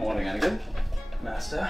Morning, Anakin. Master.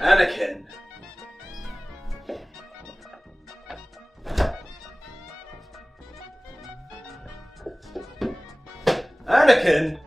Anakin. Anakin.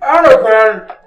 Anakin.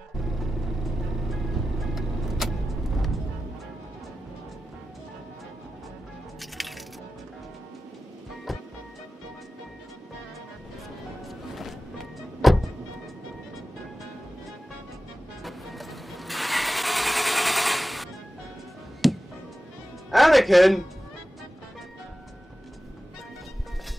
Anakin.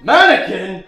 Mannequin?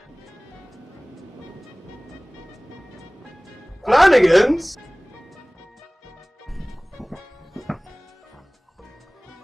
Flannigan's?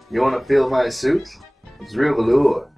You want to feel my suit? It's real velour.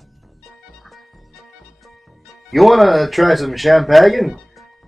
You want to try some champagne?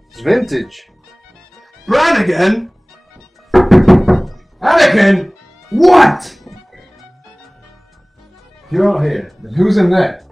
It's vintage. Flannigan? Anakin? What? You're all here. Then who's in there?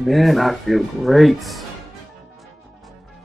Man, I feel great.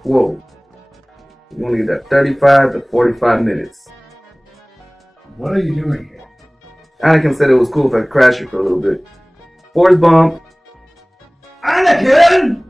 Whoa. You to get that 35 to 45 minutes. What are you doing here? Anakin said it was cool if I crashed it for a little bit. Force bump. Anakin?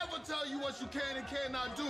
never tell you what you can and cannot do.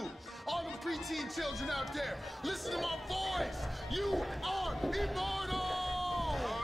All the preteen children out there, listen to my voice. You are immortal.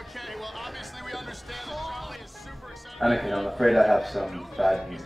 Okay, well, obviously we understand that Charlie is super excited. Anakin, I'm afraid I have some bad news.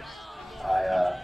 I, uh,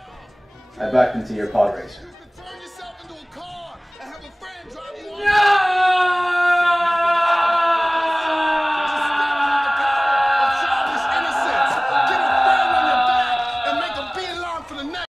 I backed into your pod racer.